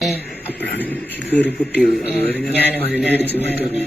അപ്പോഴാണ് എനിക്ക് കേറി പൊട്ടിയത്. അതുവരെ ഞാൻ പതിനെ അടിച്ചു മാറ്റായിരുന്നു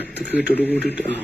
അത് കേട്ടോട് കൂടിയിട്ട് ആ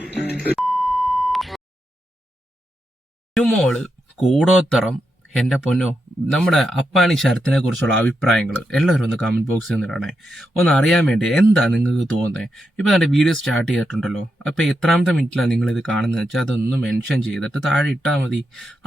മോൾ കൂടോത്തറം എന്റെ പൊന്നോ നമ്മുടെ അപ്പാണി ശരത്തിനെ കുറിച്ചുള്ള അഭിപ്രായങ്ങൾ എല്ലാവരും ഒന്ന് കമന്റ് ബോക്സിൽ നിന്ന് ഇടണേ ഒന്ന് അറിയാൻ വേണ്ടി എന്താ നിങ്ങൾക്ക് തോന്നുന്നത് ഇപ്പൊ എന്റെ വീഡിയോ സ്റ്റാർട്ട് ചെയ്തിട്ടുണ്ടല്ലോ. അപ്പൊ എത്രാമത്തെ മിനിറ്റിലാണ് നിങ്ങൾ ഇത് കാണുന്നത് വെച്ചാൽ അതൊന്ന് മെൻഷൻ ചെയ്തിട്ട് താഴെ ഇട്ടാൽ മതി.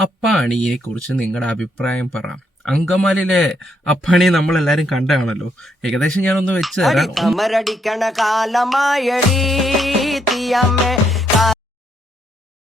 അപ്പാണിയെ കുറിച്ച് നിങ്ങളുടെ അഭിപ്രായം പറ. അങ്കമാലിയിലെ നമ്മൾ നമ്മളെല്ലാരും കണ്ടാണല്ലോ ഏകദേശം ഞാനൊന്ന് വെച്ച് തരാം.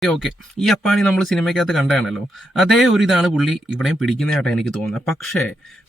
ഓക്കെ ഈ അപ്പാണി നമ്മൾ സിനിമയ്ക്കകത്ത് കണ്ടാണല്ലോ. അതേ ഒരു ഇതാണ് പുള്ളി ഇവിടെയും പിടിക്കുന്നതായിട്ടാണ് എനിക്ക് തോന്നുന്നത് പക്ഷേ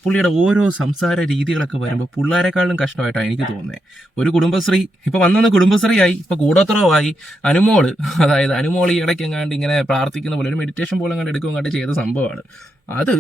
പുള്ളിയുടെ ഓരോ സംസാര രീതികളൊക്കെ വരുമ്പോൾ പിള്ളേരെക്കാളും കഷ്ടമായിട്ടാണ് എനിക്ക് തോന്നുന്നത് ഒരു കുടുംബശ്രീ ഇപ്പൊ വന്നൊന്ന് കുടുംബശ്രീ ആയി ഇപ്പൊ കൂടോത്രമായി അനുമോൾ അതായത് അനുമോൾ ഈ ഇടയ്ക്ക് എങ്ങാണ്ട് ഇങ്ങനെ പ്രാർത്ഥിക്കുന്ന പോലെ ഒരു മെഡിറ്റേഷൻ പോലെ അങ്ങോട്ട് എടുക്കും കണ്ട് ചെയ്ത സംഭവമാണ്. അത്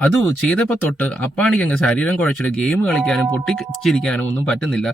അത് ചെയ്തപ്പോൾ തൊട്ട് അപ്പാണിക്ക് അങ്ങ് ശരീരം കുഴച്ചിട്ട് ഗെയിം കളിക്കാനും പൊട്ടിച്ചിരിക്കാനും ഒന്നും പറ്റുന്നില്ല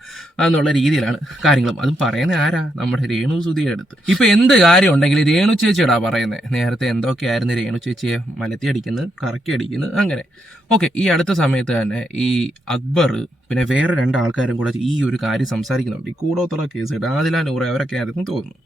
എന്നുള്ള രീതിയിലാണ് കാര്യങ്ങളും. അതും പറയുന്ന ആരാ? നമ്മുടെ രേണു സുധിയുടെ അടുത്ത്. ഇപ്പൊ എന്ത് കാര്യം ഉണ്ടെങ്കിൽ രേണു ചേച്ചിയടാ പറയുന്നത് നേരത്തെ എന്തൊക്കെയായിരുന്നു രേണു ചേച്ചിയെ മലത്തി അടിക്കുന്നത് കറക്കി അടിക്കുന്നത് അങ്ങനെ. ഓക്കെ ഈ അടുത്ത സമയത്ത് തന്നെ ഈ അക്ബർ പിന്നെ വേറെ രണ്ട് ആൾക്കാരും കൂടെ ഈ ഒരു കാര്യം സംസാരിക്കുന്നുണ്ട്. ഈ കൂടോത്തുള്ള കേസ് ആദില നൂറ് അവരൊക്കെ ആയിരുന്നു തോന്നുന്നു.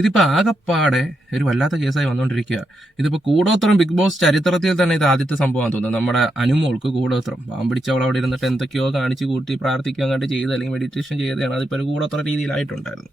ഇതിപ്പോൾ ആകപ്പാടെ ഒരു വല്ലാത്ത കേസായി വന്നുകൊണ്ടിരിക്കുക ഇതിപ്പോൾ കൂടോത്രം ബിഗ് ബോസ് ചരിത്രത്തിൽ തന്നെ ഇത് ആദ്യത്തെ സംഭവമാണ് തോന്നുന്നത്. നമ്മുടെ അനുമോൾക്ക് കൂടോത്രം. പാമ്പിടിച്ച് അവൾ അവിടെ ഇരുന്നിട്ട് എന്തൊക്കെയോ കാണിച്ച് കൂട്ടി പ്രാർത്ഥിക്കുക അങ്ങോട്ട് ചെയ്ത് അല്ലെങ്കിൽ മെഡിറ്റേഷൻ ചെയ്തതാണ് അതിപ്പോൾ ഒരു കൂടോത്ര രീതിയിലായിട്ടുണ്ടായിരുന്നു.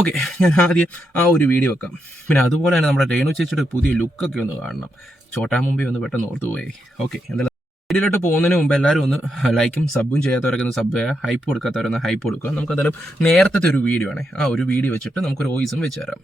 ഓക്കെ ഞാൻ ആദ്യം ആ ഒരു വീഡിയോ വെക്കാം. പിന്നെ അതുപോലെ തന്നെ നമ്മുടെ രേണു ചേച്ചിയുടെ പുതിയ ലുക്കൊക്കെ ഒന്ന് കാണണം. ചോട്ടാ മുമ്പേ ഒന്ന് പെട്ടെന്ന് ഓർത്തു പോയി. ഓക്കെ എന്തായാലും വീഡിയോയിലോട്ട് പോകുന്നതിന് മുമ്പ് എല്ലാവരും ഒന്ന് ലൈക്കും സബും ചെയ്യാത്തവരൊക്കെ ഒന്ന് സബ് ചെയ്യുക ഹൈപ്പ് കൊടുക്കാത്തവരൊന്ന് ഹൈപ്പ് കൊടുക്കുക. നമുക്ക് എന്തായാലും നേരത്തെ ഒരു വീഡിയോ ആണ്. ആ ഒരു വീഡിയോ വെച്ചിട്ട് നമുക്കൊരു വോയിസും വെച്ച് തരാം.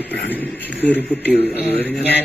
അപ്പോഴാണ് എനിക്ക് കേറി പൊട്ടിയത്. അതുവരെ ഞാൻ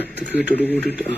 അത് കേട്ടോട് കൂട്ടിട്ട് ആ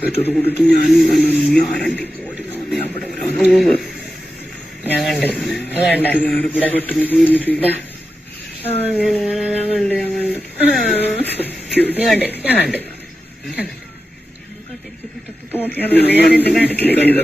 കേട്ടോട് കൂട്ടിട്ട് ഞാൻ ഞാൻ നീ ആരണ്ടി വന്നേ അവിടെ വരെ ഞാൻ കണ്ട്. അത് വേണ്ട. നേരെ കൂടെ പെട്ടെന്ന് പോയിട്ട് നീ കണ്ട് ഞാൻ കണ്ട്.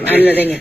നല്ലതെങ്ങ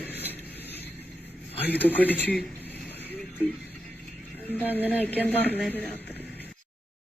ആ ഇതൊക്കെ അടിച്ച്.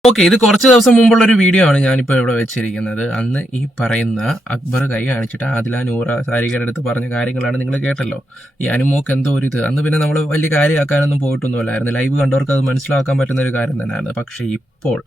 ഓക്കെ ഇത് കുറച്ച് ദിവസം മുമ്പുള്ള ഒരു വീഡിയോ ആണ് ഞാനിപ്പോൾ ഇവിടെ വെച്ചിരിക്കുന്നത്. അന്ന് ഈ പറയുന്ന അക്ബർ കൈ കാണിച്ചിട്ട് ആദില നൂറ സാരികയുടെ അടുത്ത് പറഞ്ഞ കാര്യങ്ങളാണ് നിങ്ങൾ കേട്ടല്ലോ. ഈ അനുമോക്ക് എന്തോ ഒരു ഇത്. അന്ന് പിന്നെ നമ്മൾ വലിയ കാര്യമാക്കാനൊന്നും പോയിട്ടൊന്നുമില്ലായിരുന്നു. ലൈവ് കണ്ടവർക്ക് അത് മനസ്സിലാക്കാൻ പറ്റുന്ന ഒരു കാര്യം തന്നെയാണ് പക്ഷേ ഇപ്പോൾ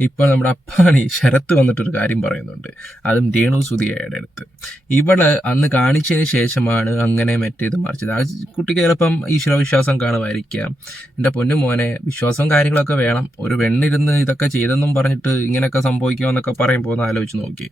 ഇപ്പോൾ നമ്മുടെ അപ്പാണി ശരത്ത് വന്നിട്ടൊരു കാര്യം പറയുന്നുണ്ട്. അതും രേണു സുധിയയുടെ അടുത്ത്. ഇവൾ അന്ന് കാണിച്ചതിന് ശേഷമാണ് അങ്ങനെ മറ്റേത് മറിച്ചത്. ആ കുട്ടിക്ക് ചിലപ്പം ഈശ്വരവിശ്വാസം കാണുമായിരിക്കാം. എന്റെ പൊന്നു മോനെ വിശ്വാസവും കാര്യങ്ങളൊക്കെ വേണം. ഒരു പെണ്ണിരുന്ന് ഇതൊക്കെ ചെയ്തെന്നും പറഞ്ഞിട്ട് ഇങ്ങനെയൊക്കെ സംഭവിക്കുക എന്നൊക്കെ പറയുമ്പോൾ ഒന്ന് ആലോചിച്ച് നോക്കി.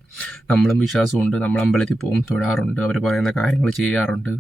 നമ്മളും വിശ്വാസമുണ്ട് നമ്മൾ അമ്പലത്തിൽ പോകും തൊഴാറുണ്ട് അവർ പറയുന്ന കാര്യങ്ങൾ ചെയ്യാറുണ്ട്.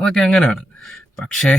അതൊക്കെ അങ്ങനെയാണ്. പക്ഷേ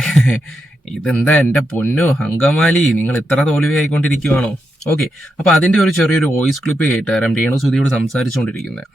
ഇതെന്താ എന്റെ പൊന്നു അങ്കമാലി നിങ്ങൾ ഇത്ര തോൽവിയായിക്കൊണ്ടിരിക്കുവാണോ? ഓക്കെ അപ്പൊ അതിന്റെ ഒരു ചെറിയൊരു വോയിസ് ക്ലിപ്പ് കേട്ടുതരാം. രേണു സുധിയോട് സംസാരിച്ചുകൊണ്ടിരിക്കുന്നത്.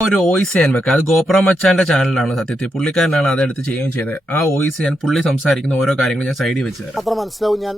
ഒരു വോയിസ് ഞാൻ വെക്കാം. അത് ഗോപ്ര മച്ചാന്റെ ചാനലാണ് സത്യത്തിൽ. പുള്ളിക്കാരനാണ് അതെടുത്ത് ചെയ്യുകയും ചെയ്തത്. ആ വോയിസ് ഞാൻ പുള്ളി സംസാരിക്കുന്ന ഓരോ കാര്യങ്ങളും ഞാൻ സൈഡിൽ വെച്ച് തരാം. അത്ര മനസ്സിലാവും ഞാൻ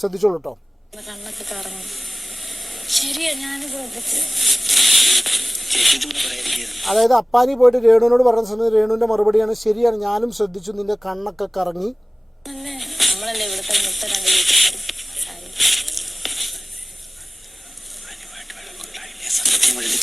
ശ്രദ്ധിച്ചോളൂ കേട്ടോ. ശരിയാ ഞാൻ അതായത് അപ്പാനി പോയിട്ട് രേണുവിനോട് പറഞ്ഞ സമയത്ത് രേണുവിന്റെ മറുപടിയാണ് ശരിയാണ് ഞാനും ശ്രദ്ധിച്ചു നിന്റെ കണ്ണൊക്കെ കറങ്ങി. നമ്മളല്ലേ ഇവിടുത്തെ മുത്ത രണ്ട് വീട്ടുകാർ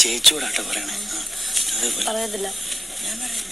ചേച്ചിയോടാട്ടോ പറയണേ പറയത്തില്ല. ഓർത്ത്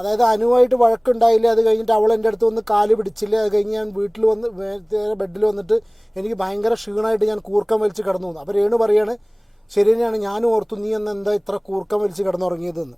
അതായത് അനുവായിട്ട് വഴക്കുണ്ടായില്ല? അത് കഴിഞ്ഞിട്ട് അവൾ എന്റെ അടുത്ത് വന്ന് കാൽ പിടിച്ചില്ല? അത് കഴിഞ്ഞ് ഞാൻ വീട്ടിൽ വന്ന് ബെഡിൽ വന്നിട്ട് എനിക്ക് ഭയങ്കര ക്ഷീണമായിട്ട് ഞാൻ കൂർക്കം വലിച്ച് കിടന്നു. അപ്പോൾ രേണു പറയാണ് ശരി തന്നെയാണ് ഞാനും ഓർത്തു നീ എന്ന് എന്താ ഇത്ര കൂർക്കം വലിച്ച് കിടന്നുറങ്ങിയതെന്ന്?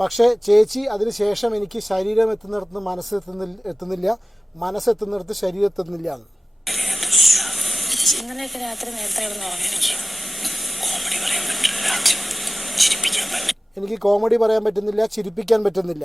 പക്ഷേ ചേച്ചി അതിനുശേഷം എനിക്ക് ശരീരം എത്തുന്നിടത്ത് മനസ്സ് എത്തുന്നില്ല. മനസ്സ് എത്തുന്നിടത്ത് ശരീരം എത്തുന്നില്ല. എന്ന് ഇന്നലെയൊക്കെ രാത്രി നേരത്തെ കിടന്ന് ഉറങ്ങി എനിക്ക് കോമഡി പറയാൻ പറ്റുന്നില്ല ചിരിപ്പിക്കാൻ പറ്റുന്നില്ല.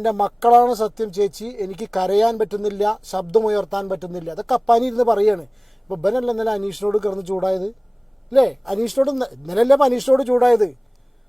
എന്റെ മക്കളാണ് സത്യം ചേച്ചി. എനിക്ക് കരയാൻ പറ്റുന്നില്ല ശബ്ദമുയർത്താൻ പറ്റുന്നില്ല. അതൊക്കെ അപ്പാനി ഇരുന്ന് പറയാണ്. ഇപ്പം ഇവനല്ല ഇന്നലെ അനീഷിനോട് കിടന്ന് ചൂടായത്? അല്ലേ? അനീഷിനോട് ഇന്ന- ഇന്നലെയല്ലേ ഇപ്പം അനീഷിനോട് ചൂടായത്?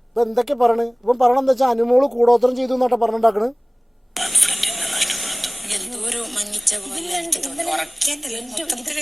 ഇപ്പം എന്തൊക്കെ പറയണ്? ഇപ്പം പറയണെന്താ വെച്ചാൽ അനുമോൾ കൂടോത്രം ചെയ്തു എന്നാട്ടെ പറഞ്ഞിട്ടുണ്ടാക്കണ്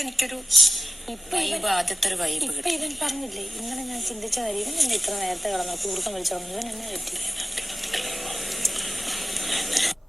എനിക്കൊരു വൈബ് ആദ്യത്തെ ഒരു വൈബ് ഇപ്പൊ ഇവൻ പറഞ്ഞില്ലേ ഇന്നലെ ഞാൻ ചിന്തിച്ച കാര്യം ഇത്ര നേരത്തെ കിടന്നു കൂർക്കം വലിച്ചു ഇവൻ എന്നെ പറ്റില്ല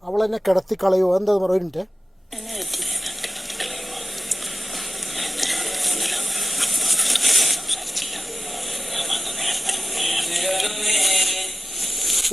അവളെന്നെ കിടത്തി കളയോ എന്താ പറയുന്നുണ്ട് എന്നെ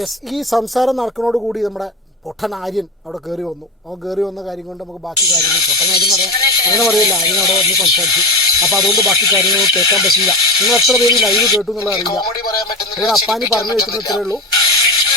യെസ് ഈ സംസാരം നടക്കുന്നതോട് കൂടി നമ്മുടെ പൊട്ടൻ ആര്യൻ അവിടെ കയറി വന്നു. അവൻ കയറി വന്ന കാര്യം കൊണ്ട് നമുക്ക് ബാക്കി കാര്യങ്ങൾ പൊട്ടൻ ആര്യൻ പറയാം. അങ്ങനെ പറയില്ല ആര്യൻ അവിടെ വന്ന് സംസാരിച്ചു. അപ്പോൾ അതുകൊണ്ട് ബാക്കി കാര്യങ്ങൾ കേൾക്കാൻ പറ്റില്ല. നിങ്ങൾ എത്ര പേര് ലൈവ് കേട്ടു എന്നുള്ളത് അറിയില്ല. അപ്പാനി പറഞ്ഞു വെച്ചിട്ട് ഇത്രയേ ഉള്ളൂ.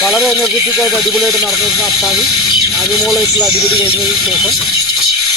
വളരെ എനർജറ്റിക് ആയിട്ട് അടിപൊളിയായിട്ട് നടന്നിരുന്ന അത്താണി അനുമോളായിട്ടുള്ള അടിപൊളി കഴിഞ്ഞതിന് ശേഷം.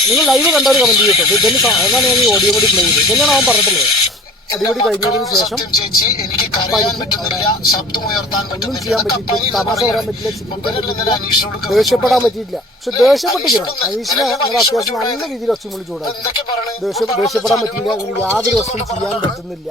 നിങ്ങൾ ലൈവ് കണ്ടവർ കമന്റ് ചെയ്യട്ടെ. ഇതന്നെ എന്നാണ് ഞാൻ ഈ ഓഡിയോ കൂടി പ്ലേ ചെയ്തത്. ഇതന്നെയാണ് അവൻ പറഞ്ഞിട്ടുള്ളത്. അടിപൊളി കഴിഞ്ഞതിന് ശേഷം ഒന്നും ചെയ്യാൻ പറ്റിയില്ല തമാശ പറയാൻ പറ്റില്ല. ചിന്തിക്കാൻ ദേഷ്യപ്പെടാൻ പറ്റിയില്ല പക്ഷെ ദേഷ്യപ്പെട്ടിരിക്കണം അനീഷിനെ നിങ്ങൾ അത്യാവശ്യം നല്ല രീതിയിൽ ഒച്ചമുള്ളി ചൂടാക്കി. ദേഷ്യം ദേഷ്യപ്പെടാൻ പറ്റില്ല. അതിന് യാതൊരു വസ്തുവും ചെയ്യാൻ പറ്റുന്നില്ല.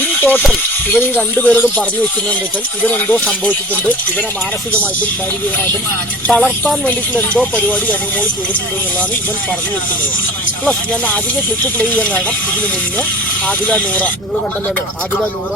ഇൻ ടോട്ടൽ ഇവർ ഈ രണ്ടുപേരോടും പറഞ്ഞു വെക്കുന്നത് വെച്ചാൽ ഇവനെന്തോ സംഭവിച്ചിട്ടുണ്ട്. ഇവനെ മാനസികമായിട്ടും ശാരീരികമായിട്ടും തളർത്താൻ വേണ്ടിയിട്ടുള്ള എന്തോ പരിപാടി അനുമോൾ ചെയ്തിട്ടുണ്ട് എന്നുള്ളതാണ് ഇവൻ പറഞ്ഞു വെക്കുന്നത്. പ്ലസ് ഞാൻ ആദ്യം ക്ലിപ്പ് പ്ലേ ചെയ്യാൻ കാരണം ഇതിന് മുന്നേ ആദില നൂറ. നിങ്ങൾ കണ്ടല്ലോ ആദില നൂറ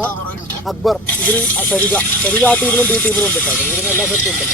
അക്ബർ ഇതിൽ സരിക സരിക ആ ടീമിലും ഈ ടീമിലും ഉണ്ട് കേട്ടോ. ഇതിന് എല്ലാ സ്ഥലത്തും ഉണ്ട്.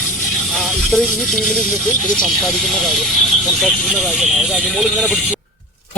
ഇത്രയും ഈ ടീമിൽ ഇന്നിട്ട് ഇത് സംസാരിക്കുന്ന കാര്യം സംസാരിക്കുന്ന കാര്യം അതായത് അനുമോൾ ഇങ്ങനെ പിടിച്ചു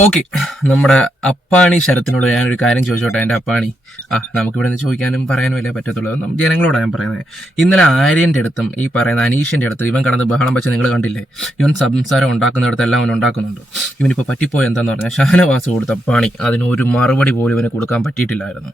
ഓക്കെ. നമ്മുടെ അപ്പാണി ശരത്തിനോട് ഞാനൊരു കാര്യം ചോദിച്ചോട്ടെ എന്റെ അപ്പാണി? ആ നമുക്കിവിടെ നിന്ന് ചോദിക്കാനും പറയാനും അല്ലേ പറ്റത്തുള്ളൂ? ജനങ്ങളോടാണ് ഞാൻ പറയുന്നത്. ഇന്നലെ ആര്യന്റെ അടുത്തും ഈ പറയുന്ന അനീഷിന്റെ അടുത്ത് ഇവൻ കടന്ന് ബഹളം വെച്ച് നിങ്ങൾ കണ്ടില്ലേ? ഇവൻ സംസാരം ഉണ്ടാക്കുന്നിടത്തെല്ലാം അവൻ ഉണ്ടാക്കുന്നുണ്ട്. ഇവനിപ്പോൾ പറ്റിപ്പോയി എന്താന്ന് പറഞ്ഞാൽ ഷാനവാസ് കൊടുത്ത അതിന് ഒരു മറുപടി പോലും ഇവന് കൊടുക്കാൻ പറ്റിയിട്ടില്ലായിരുന്നു.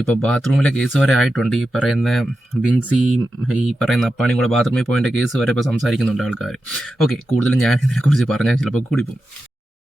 ഇപ്പോൾ ബാത്റൂമിലെ കേസ് വരെ ആയിട്ടുണ്ട്. ഈ പറയുന്ന ബിൻസിയും ഈ പറയുന്ന അപ്പാണിയും കൂടെ ബാത്റൂമിൽ പോയതിന്റെ കേസ് വരെ ഇപ്പോൾ സംസാരിക്കുന്നുണ്ട് ആൾക്കാർ ഓക്കെ കൂടുതലും ഞാൻ ഇതിനെക്കുറിച്ച് പറഞ്ഞാൽ ചിലപ്പോൾ കൂടി പോകും.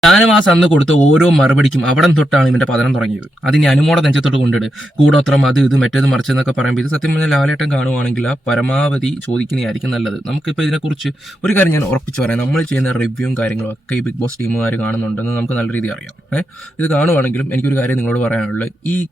ഷാനവാസ് അന്ന് കൊടുത്ത ഓരോ മറുപടിക്കും അവിടം തൊട്ടാണ് ഇവന്റെ പതനം തുടങ്ങിയത്. അതിന് അനുമോട നെഞ്ചത്തോട്ട് കൊണ്ടിട്. കൂടോത്രം അത് ഇത് മറ്റേത് മറിച്ചെന്നൊക്കെ പറയുമ്പോൾ ഇത് സത്യം പറഞ്ഞാൽ ലാലേട്ടൻ കാണുവാണെങ്കിൽ ആ പരമാവധി ചോദിക്കുന്നതായിരിക്കും നല്ലത്. നമുക്കിപ്പോൾ ഇതിനെക്കുറിച്ച് ഒരു കാര്യം ഞാൻ ഉറപ്പിച്ചു പറയാം. നമ്മൾ ചെയ്യുന്ന റിവ്യൂവും കാര്യങ്ങളും ഒക്കെ ഈ ബിഗ് ബോസ് ടീമുകാർ കാണുന്നുണ്ടെന്ന് നമുക്ക് നല്ല രീതി അറിയാം. ഏഹ് ഇത് കാണുവാണെങ്കിലും എനിക്കൊരു കാര്യം നിങ്ങളോട് പറയാനുള്ളത്. ഈ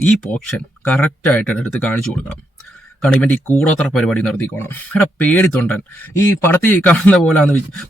ഈ പോർഷൻ കറക്റ്റായിട്ട് എടുത്ത് കാണിച്ചു കൊടുക്കണം. കാരണം ഇവന്റെ ഈ കൂടോത്ര പരിപാടി നിർത്തിക്കോണം. എടാ പേടിത്തൊണ്ടൻ ഈ പടത്തി കാണുന്ന പോലെ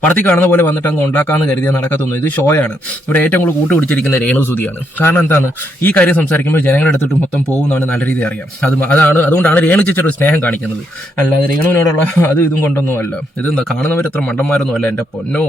പടത്തിൽ കാണുന്ന പോലെ വന്നിട്ട് അങ്ങ് ഉണ്ടാക്കാന്ന് കരുതിയാൽ നടക്കത്തൊന്നും. ഇത് ഷോയാണ്. ഇവിടെ ഏറ്റവും കൂടുതൽ കൂട്ടുപിടിച്ചിരിക്കുന്ന രേണു സുതിയാണ് കാരണം എന്താണ്? ഈ കാര്യം സംസാരിക്കുമ്പോൾ ജനങ്ങളുടെ അടുത്തിട്ട് മൊത്തം പോകുന്നവന് നല്ല രീതിയിൽ അറിയാം. അത് അതാണ് അതുകൊണ്ടാണ് രേണു ചേച്ചിയുടെ സ്നേഹം കാണിക്കുന്നത്. അല്ലാതെ രേണുവിനോടുള്ള അത് ഇതും കൊണ്ടൊന്നും അല്ല ഇതെന്താ? കാണുന്നവർ എത്ര മണ്ടന്മാരൊന്നും അല്ല എന്റെ പൊന്നോ.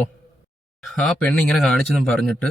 ആ പെണ്ണ് ഇങ്ങനെ കാണിച്ചെന്നും പറഞ്ഞിട്ട്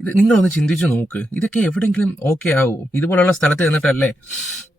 ഇത് നിങ്ങളൊന്ന് ചിന്തിച്ചു നോക്ക്. ഇതൊക്കെ എവിടെയെങ്കിലും ഓക്കെ ആവോ? ഇതുപോലുള്ള സ്ഥലത്ത് ചെന്നിട്ടല്ലേ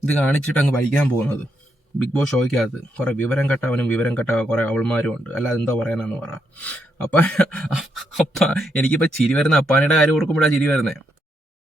ഇത് കാണിച്ചിട്ട് അങ്ങ് വലിക്കാൻ പോകുന്നത്? ബിഗ് ബോസ് ഷോയ്ക്കകത്ത് കുറേ വിവരം കെട്ടവനും വിവരം കെട്ട കുറേ അവൾമാരും ഉണ്ട്. അല്ല എന്തോ പറയാനാന്ന് പറ. അപ്പം അപ്പ എനിക്കിപ്പോൾ ചിരി വരുന്ന അപ്പാനിയുടെ കാര്യം ഓർക്കുമ്പോഴാണ് ചിരി വരുന്നത്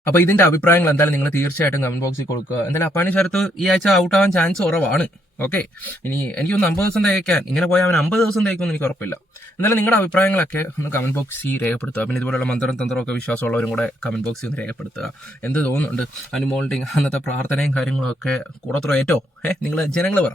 അപ്പോൾ ഇതിന്റെ അഭിപ്രായങ്ങൾ എന്തായാലും നിങ്ങൾ തീർച്ചയായിട്ടും കമന്റ് ബോക്സിൽ കൊടുക്കുക. എന്തായാലും അപ്പാനി ശരത്ത് ഈ ആഴ്ച ഔട്ട് ആവാൻ ചാൻസ് കുറവാണ്. ഓക്കെ ഇനി എനിക്കൊന്ന് അമ്പത് ദിവസം തേക്കാൻ. ഇങ്ങനെ പോയാൽ അവൻ അമ്പത് ദിവസം തയ്ക്കുമെന്ന് എനിക്ക് ഉറപ്പില്ല. എന്നാലും നിങ്ങളുടെ അഭിപ്രായങ്ങളൊക്കെ ഒന്ന് കമന്റ് ബോക്സിൽ രേഖപ്പെടുത്തുക. പിന്നെ ഇതുപോലുള്ള മന്ത്രം തന്ത്രമൊക്കെ വിശ്വാസമുള്ളവരും കൂടെ കമന്റ് ബോക്സിൽ ഒന്ന് രേഖപ്പെടുത്തുക. എന്ത് തോന്നുന്നുണ്ട്? അനുമോൾഡിങ് അന്നത്തെ പ്രാർത്ഥനയും കാര്യങ്ങളും ഒക്കെ കൂടത്ര ഏറ്റോ? ഏഹ് നിങ്ങൾ ജനങ്ങൾ പറ.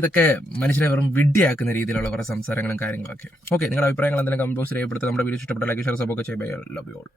ഇതൊക്കെ മനുഷ്യനെ വെറും വിഡ്ഢിയാക്കുന്ന രീതിയിലുള്ള കുറേ സംസാരങ്ങളും കാര്യങ്ങളൊക്കെ. ഓക്കെ നിങ്ങളുടെ അഭിപ്രായങ്ങൾ എന്തെങ്കിലും കമന്റ് ബോക്സിൽ രേഖപ്പെടുത്തുക. നമ്മുടെ വീഡിയോ ഇഷ്ടപ്പെട്ട ലൈക്ക് ഷെയർ സബ്ബൊക്കെ ചെയ്യുമ്പോൾ ലവ് യു ഓൾ